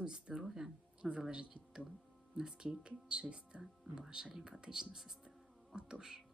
Суть здоров'я залежить від того, наскільки чиста ваша лімфатична система. Отож,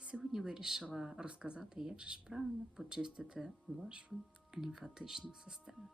сьогодні вирішила розказати, як же ж правильно почистити вашу лімфатичну систему.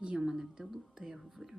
Є в мене відеоблог, де я говорю,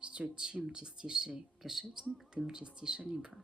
що чим чистіший кишечник, тим чистіша лімфа.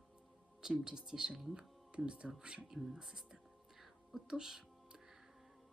Чим чистіша лімфа, тим здоровша імунна система. Отож,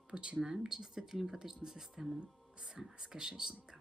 починаємо чистити лімфатичну систему саме з кишечника.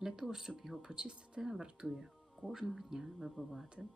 Для того, щоб його почистити, вартує кожного дня випивати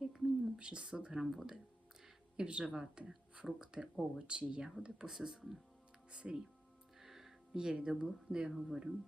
як мінімум 600 грам води і вживати фрукти, овочі і ягоди по сезону. Сирі. Є відеоблог, де я говорю,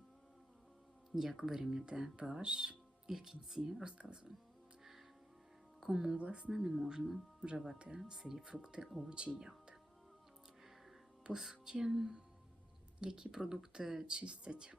як вирівняти pH, і в кінці розказую. Кому, власне, не можна вживати сирі фрукти, овочі і ягоди. По суті, які продукти чистять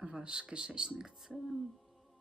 ваш кишечник? Це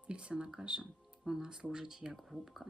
вівсяна каша. Вона служить як губка,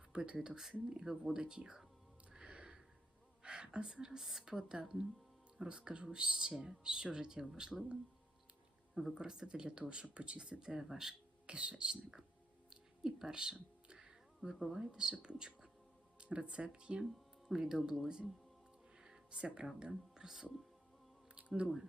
впитує токсини і виводить їх. А зараз подавно розкажу ще, що життєво важливо використати для того, щоб почистити ваш кишечник. І перше, випивайте шипучку. Рецепт є у відеоблозі. Вся правда про сон. Друге,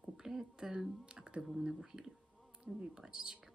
купляєте активоване вугілля. Дві пачечки.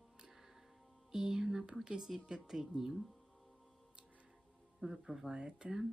І на протязі п'яти днів випиваєте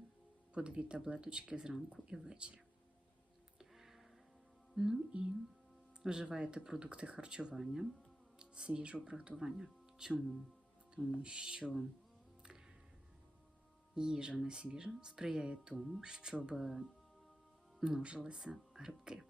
по дві таблеточки зранку і ввечері. Ну і вживаєте продукти харчування свіжого приготування. Чому? Тому що їжа не свіжа сприяє тому, щоб множилися грибки.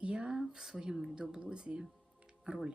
Я в своєму відеоблозі роль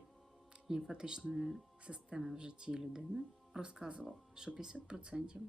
лімфатичної системи в житті людини розказувала, що 50%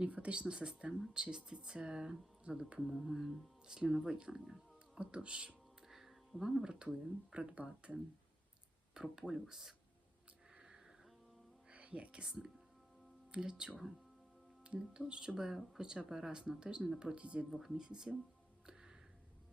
лімфатична система чиститься за допомогою слюновиділення. Отож, вам вартує придбати прополіус якісний. Для чого? Для того, щоб хоча б раз на тиждень на протязі двох місяців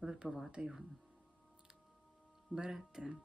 випивати його. Берете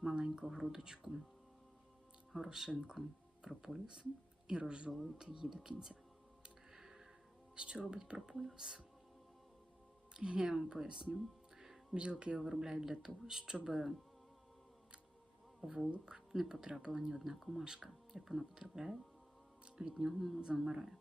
маленьку грудочку горошинку прополісу і розжовуєте її до кінця. Що робить прополіс? Я вам поясню. Бджілки його виробляють для того, щоб у вулик не потрапила ні одна комашка. Як вона потрапляє, від нього завмирає.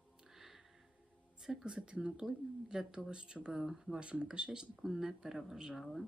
Це позитивно вплине для того, щоб вашому кишечнику не переважали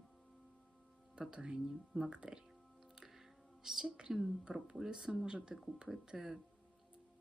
патогенні бактерії. Ще, крім прополісу, можете купити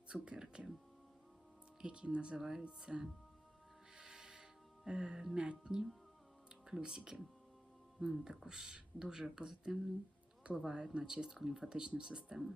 цукерки, які називаються е, м'ятні плюсики. Вони також дуже позитивно впливають на чистку лімфатичної системи.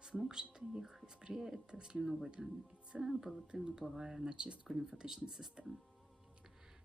Смокчите їх і сприяєте сліновидленню. І це позитивно впливає на чистку лімфатичної системи.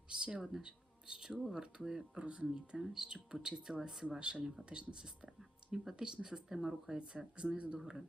Ще одне, що вартує розуміти, щоб почистилася ваша лімфатична система. Лімфатична система рухається знизу до гори.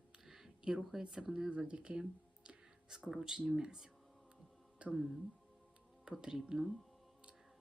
І рухається вони завдяки скороченню м'язів. Тому потрібно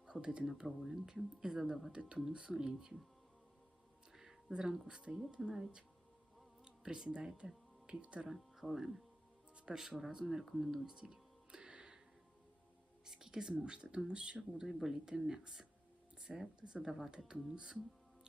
ходити на прогулянки і задавати тонусу лімфі. Зранку встаєте навіть, присідаєте півтора хвилини. З першого разу не рекомендую стільки. Скільки зможете, тому що будуть боліти м'ясо. Це буде задавати тонусу,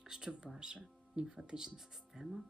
щоб ваша лімфатична система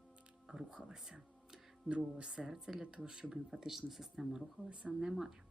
рухалася. Другого серця для того, щоб лімфатична система рухалася, немає.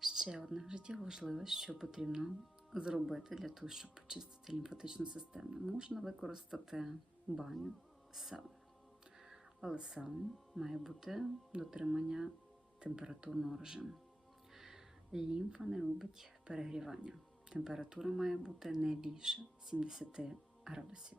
Ще одне життєво важливе, що потрібно зробити для того, щоб почистити лімфатичну систему. Можна використати баню сауну. Але сауна має бути дотримання температурного режиму. Лімфа не любить перегрівання. Температура має бути не більше 70 градусів.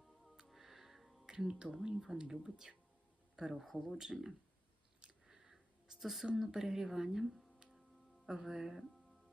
Крім того, лімфа не любить переохолодження. Стосовно перегрівання, ви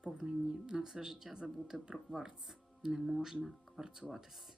повинні на все життя забути про кварц. Не можна кварцуватись.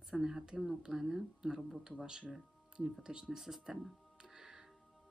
Це негативно вплине на роботу вашої лімфатичної системи.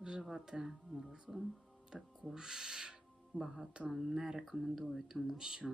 Вживати морозиво також багато не рекомендую, тому що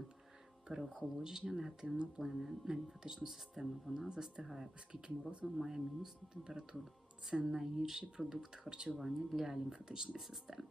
переохолодження негативно вплине на лімфатичну систему. Вона застигає, оскільки морозиво має мінусну температуру. Це найгірший продукт харчування для лімфатичної системи.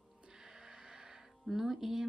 Ну і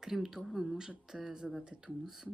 крім того, ви можете задати тонусу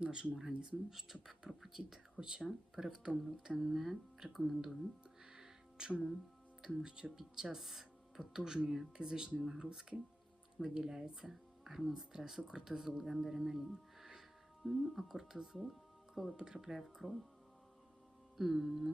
вашому організму, щоб пропотіти. Хоча перевтомлювати не рекомендую. Чому? Тому що під час потужної фізичної нагрузки виділяється гормон стресу, кортизол і адреналін. Ну, а кортизол, коли потрапляє в кров,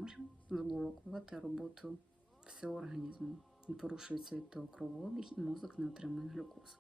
може заблокувати роботу всього організму. І порушується від того кровообіг, і мозок не отримує глюкозу.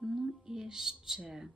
Ну і ще,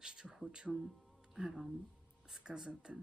що хочу вам сказати,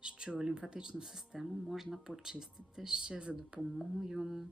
що лімфатичну систему можна почистити ще за допомогою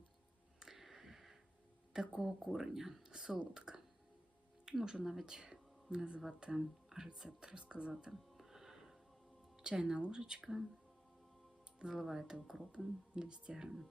такого кореня, солодка. Можу навіть назвати рецепт, розказати. Чайна ложечка, заливаєте окропом 200 грам.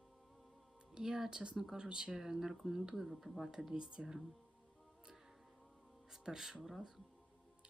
Я, чесно кажучи, не рекомендую випивати 200 грам з першого разу.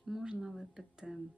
Можна випити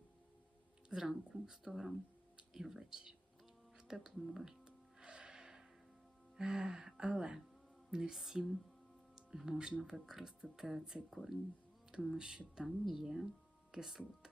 зранку 100 грам і ввечері в теплому вигляді. Е, Але не всім можна використати цей корінь, тому що там є кислоти.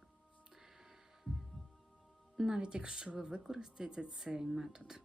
Навіть якщо ви використаєте цей метод,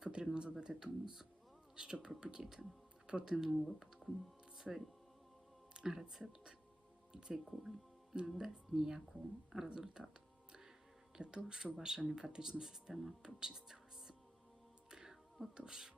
потрібно задати тонус, щоб пропотіти. В противному випадку цей рецепт, цей корінь не дасть ніякого результату для того, щоб ваша лімфатична система почистилась. Отож,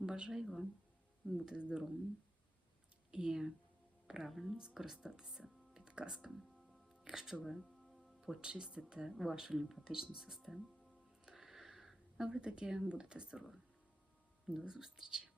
бажаю вам бути здоровим і правильно скористатися підказками, якщо ви почистите вашу лімфатичну систему, а ви таки будете здорові. До зустрічі!